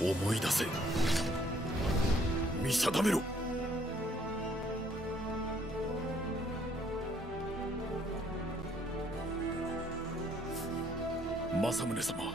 思い出せ。見定めろ。政宗様。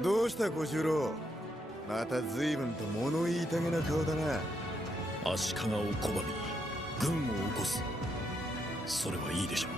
どうした小十郎。また随分と物言いたげな顔だな。足利を拒み軍を起こす。それはいいでしょ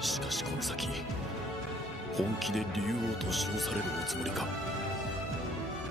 う。しかしこの先本気で竜王と称されるおつもりか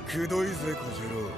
くどいぜ小十郎。も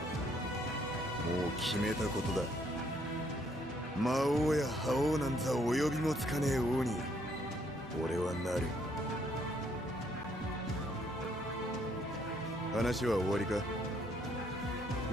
う決めたことだ。魔王や覇王なんざお呼びもつかねえ王に。俺はなる。話は終わりか？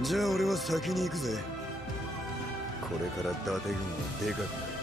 じゃあ俺は先に行くぜ。これから伊達軍はでかくなる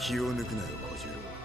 気を抜くなよ小十郎。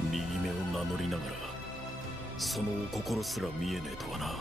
右目を名乗りながらそのお心すら見えねえとはな。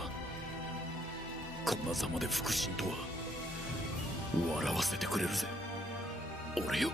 こんなざまで腹心とは笑わせてくれるぜ。俺よ。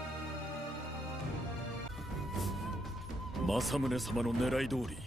政宗様の狙い通り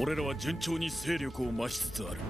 俺らは順調に勢力を増しつつある。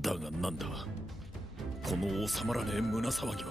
だがなんだこの収まらねえ胸騒ぎは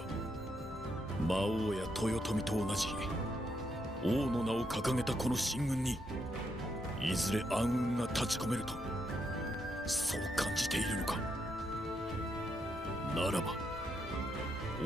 魔王や豊臣と同じ。王の名を掲げたこの秦軍にいずれ暗雲が立ち込めるとそう感じているのか。ならば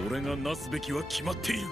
俺がなすべきは決まっている。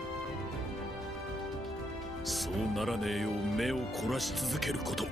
そうならねえよう目を凝らし続けること。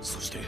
そして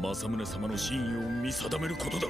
政宗様の真意を見定めることだ。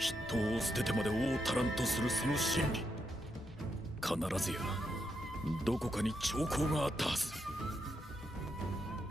筆頭を捨ててまで王を足らんとするその真理。必ずやどこかに兆候があったはず。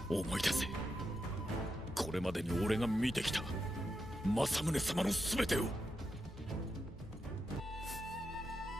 思い出せ。これまでに俺が見てきた。政宗様の全てを。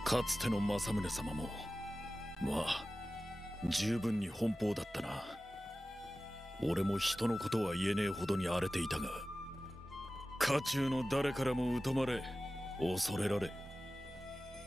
かつての政宗様も。まあ十分に奔放だったな。俺も人のことは言えねえほどに荒れていたが家中の誰からも疎まれ恐れられ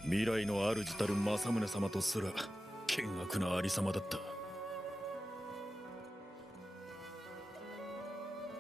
未来の主たる政宗様とすら険悪なありさまだった。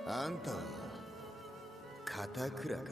あんたは片倉か。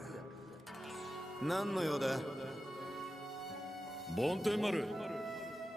何の用だ？梵天丸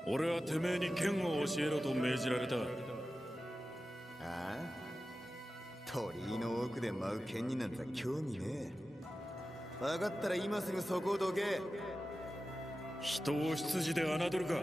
俺はてめえに剣を教えろと命じられた。ああ。鳥居の奥で舞う剣になんざ興味ねえ。分かったら今すぐそこをどけ。人を執事で侮るか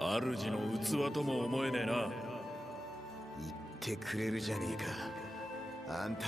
主の器とも思えねえな。言ってくれるじゃねえか。あんた。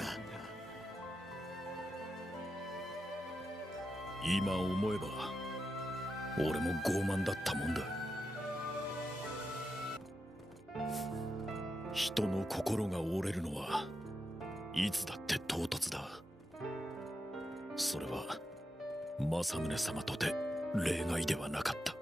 今思えば俺も傲慢だったもんだ。人の心が折れるのはいつだって唐突だ。それは政宗様とて例外ではなかった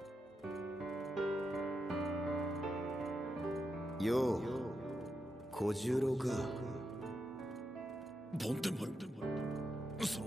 よう。小十郎か梵天丸その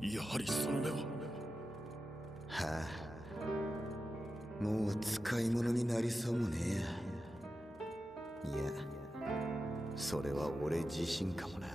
やはりその目は。はあ。もう使い物になりそうもねえや。いやそれは俺自身かもな。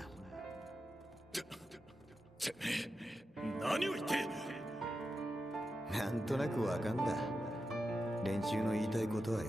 ててめえ何を言って。なんとなくわかんだ。連中の言いたいことはよ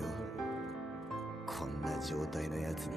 こんな状態のやつに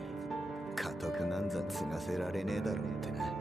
家督なんざ継がせられねえだろってな。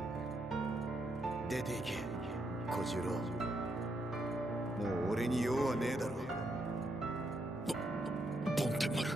出ていけ小十郎。もう俺に用はねえだろ梵天丸。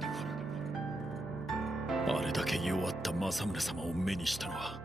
あれだけ弱った政宗様を目にしたのは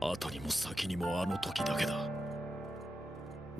後にも先にもあの時だけだ。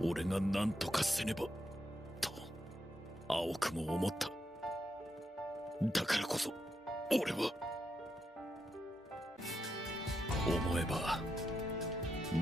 俺が何とかせねばと青くも思った。だからこそ俺は思えば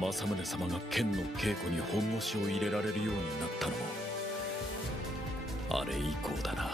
政宗様が剣の稽古に本腰を入れられるようになったのもあれ以降だな。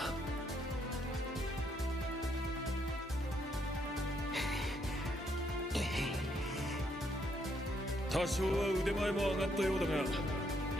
多少は腕前も上がったようだが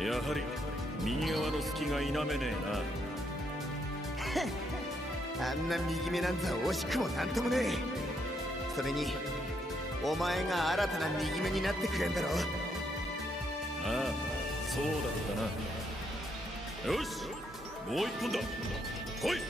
やはり右側の隙が否めねえな。あんな右目なんざ惜しくもなんともねえ。それにお前が新たな右目になってくれんだろああそうだったな。よしもう一本だ。来い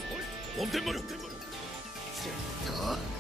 本天丸。ちょっと。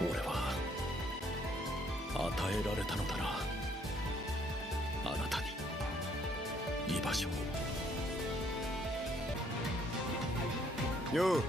俺は与えられたのだな場所をよう。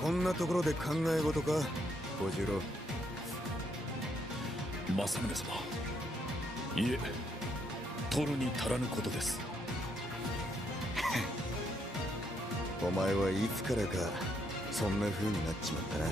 こんなところで考え事か？小次郎。政宗様。いえ取るに足らぬことです。お前はいつからかそんな風になっちまったな。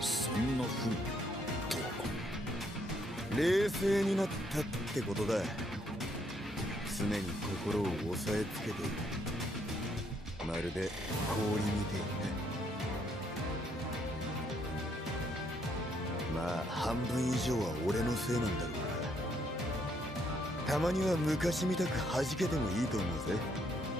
そんな風と冷静になったってことだ常に心を押さえつけている。まるで氷みてえなまあ半分以上は俺のせいなんだろうがたまには昔みたく弾けてもいいと思うぜ。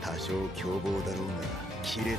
多少凶暴だろうが切れていよ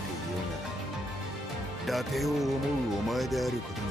うが伊達を思うお前であることに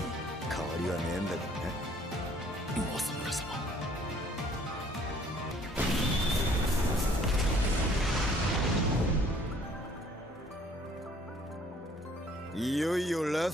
変わりはねえんだからな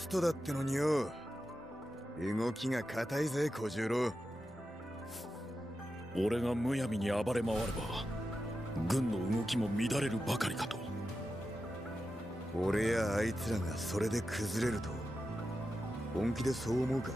いよラストだってのによ。動きが硬いぜ小十郎。俺がむやみに暴れ回れば軍の動きも乱れるばかりかと。俺やあいつらがそれで崩れると本気でそう思うか？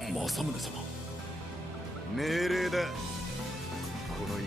政宗様。命令だ。この戦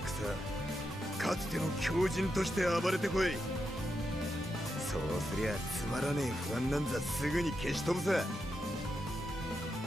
かつての狂人として暴れてこい。そうすりゃつまらねえ不安なんざすぐに消し飛ぶさ。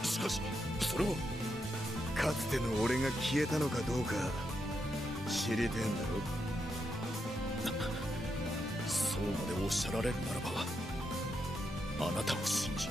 しかしそれは。かつての俺が消えたのかどうか知りてんだろ？そうまでおっしゃられるならばあなたを信じ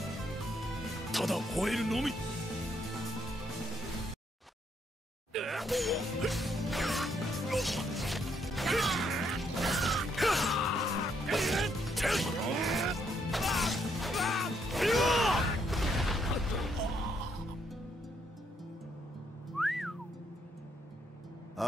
ただ吠えるのみ。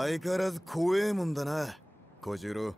相変わらず怖えもんだな小十郎。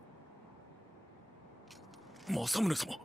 政宗様。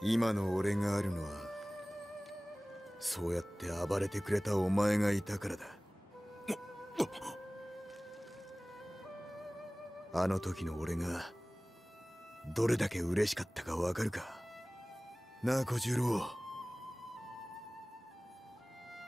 今の俺があるのはそうやって暴れてくれたお前がいたからだ。あの時の俺がどれだけ嬉しかったかわかるか？なあ小十郎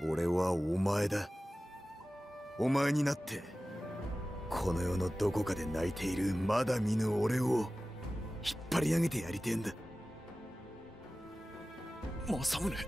俺はお前だ。お前になってこの世のどこかで泣いているまだ見ぬ俺を引っ張り上げてやりてえんだ。政宗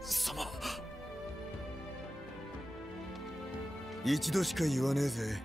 様。一度しか言わねえぜ。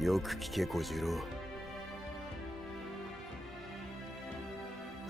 よく聞け小次郎。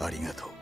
ありがとう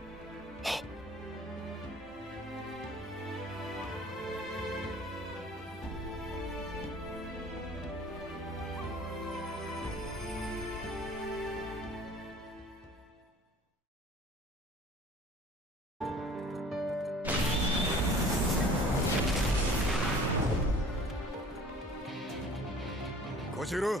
小十郎。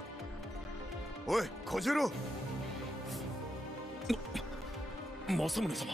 おい小十郎。政宗様。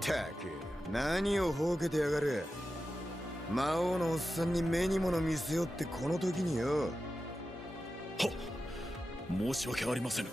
たく何をほうけてやがる。魔王のおっさんに目に物見せよってこの時によ。は申し訳ありませぬ。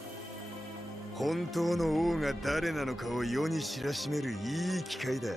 本当の王が誰なのかを世に知らしめるいい機会だ。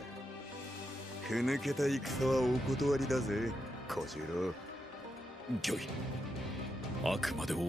ふぬけた戦はお断りだぜ小十郎。御意あくまで己を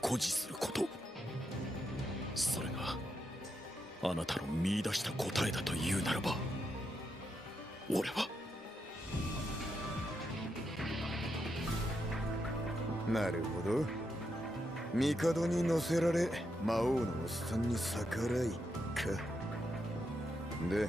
誇示すること。それがあなたの見出した答えだというならば俺は。なるほど。帝に乗せられ魔王のおっさんに逆らいか。で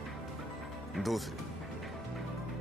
どうする？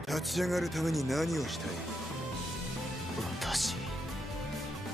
立ち上がるために何をしたい？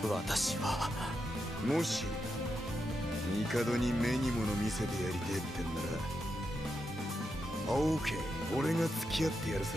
私は。もし帝に目に物見せてやりてえってんならオーケー俺が付き合ってやるさ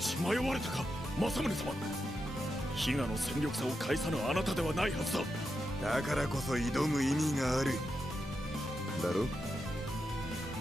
血迷われたか政宗様比嘉の戦力差を返さぬあなたではないはずだだからこそ挑む意味があるだろ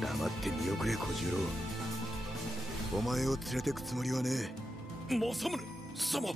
黙って見送れ小十郎お前を連れてくつもりはねえ政宗様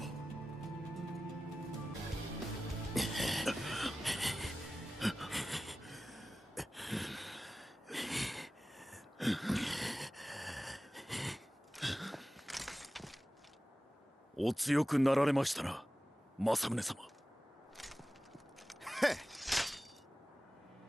お強くなられましたな政宗様。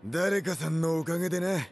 誰かさんのおかげでな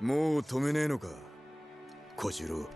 もう止めねえのか小次郎。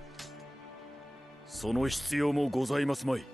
その必要もございますまい。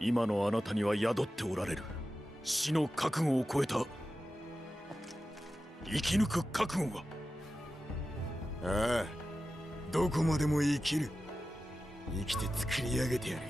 今のあなたには宿っておられる。死の覚悟を超えた。生き抜く覚悟がああ。どこまでも生きる。生きて作り上げてやる。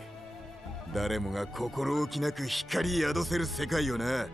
誰もが心置きなく光宿せる世界をな。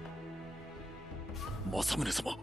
政宗様。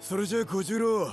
それじゃ小十郎。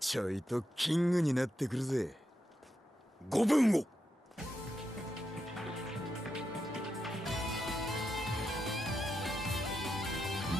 ちょいとキングになってくるぜ。ご分を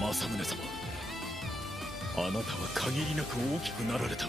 政宗様。あなたは限りなく大きくなられた。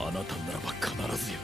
あなたならば必ずや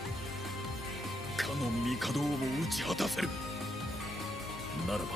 かの帝をも打ち果たせる。ならば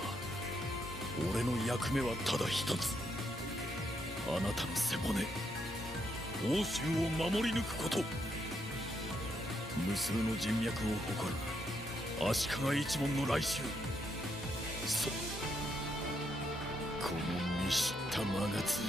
俺の役目はただ一つ。あなたの背骨欧州を守り抜くこと。無数の人脈を誇る足利一門の来襲。その見知った魔がつ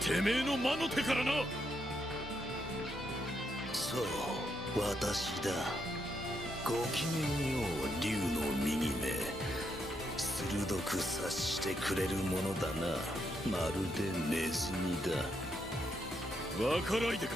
てめえの魔の手からな。そう私だ。ごきげんよう竜の右目。鋭く察してくれるものだな。まるでネズミだ。わからいでか。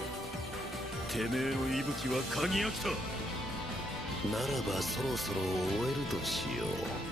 てめえの息吹は鍵飽きた。ならばそろそろ終えるとしよう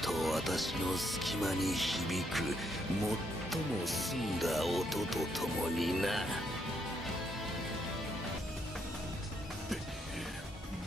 と私の隙間に響く最も澄んだ音とともにな。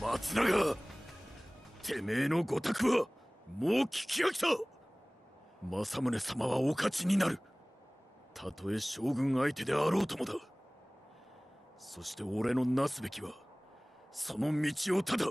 松永てめえの御託はもう聞き飽きた。政宗様はお勝ちになる。たとえ将軍相手であろうともだ。そして俺のなすべきはその道をただ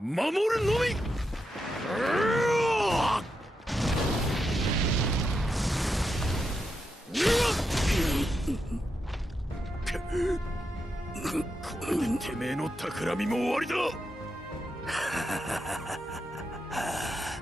守るのみ。これでてめえの企みも終わりだ。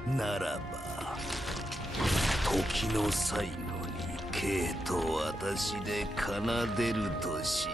ならば時の最後に K と私で奏でるとしよ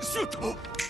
う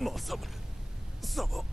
政宗様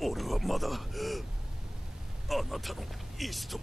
俺はまだあなたの意志と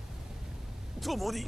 共に